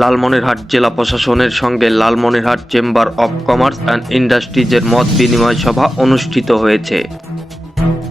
লালমনিরহাট জেলা প্রশাসনের সঙ্গে Lalmonirhat chamber of commerce and ইন্ডাস্ট্রিজের মত বিনিময় সভা অনুষ্ঠিত হয়েছে।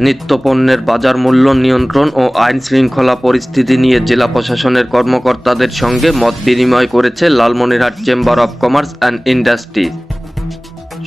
নিত্যপণ্যের বাজার মূল্য নিয়ন্ত্রণ ও আইন শৃঙ্খলা পরিস্থিতি নিয়ে জেলা প্রশাসনের কর্মকর্তাদের সঙ্গে মত বিনিময় করেছে Lalmonirhat chamber of commerce and industries.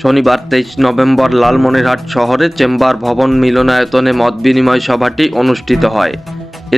শনিবার তেইশ নভেম্বর লালমনিরহাট শহরে চেম্বার ভবন মিলনায়তনে মত বিনিময় সভাটি অনুষ্ঠিত হয়।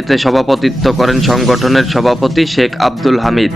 এতে সভাপতিত্ব করেন সংগঠনের সভাপতি শেখ আব্দুল হামিদ।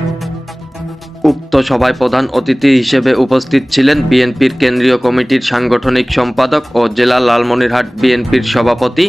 উক্ত সভায় প্রধান অতিথি হিসেবে উপস্থিত ছিলেন বিএনপির কেন্দ্রীয় কমিটির সাংগঠনিক সম্পাদক ও জেলা লালমনিরহাট বিএনপির সভাপতি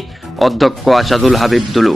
অধ্যক্ষ আসাদুল হাবিব দুলু।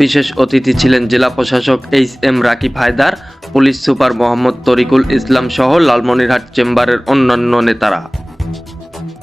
বিশেষ অতিথি ছিলেন জেলা প্রশাসক H M Rakib Haider, police super Mohammad Tarikul Islam সহ লালমনিরহাট চেম্বারের অন্যান্য নেতারা।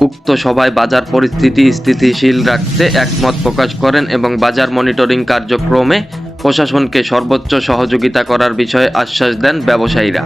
উক্ত সভায় বাজার পরিস্থিতি স্থিতিশীল রাখতে একমত প্রকাশ করেন এবং বাজার মনিটরিং কার্যক্রমে প্রশাসনকে সর্বোচ্চ সহযোগিতা করার বিষয়ে আশ্বাস দেন ব্যবসায়ীরা।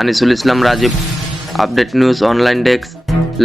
Anisul Islam Rajib, update news online desk,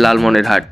Lalmonirhat.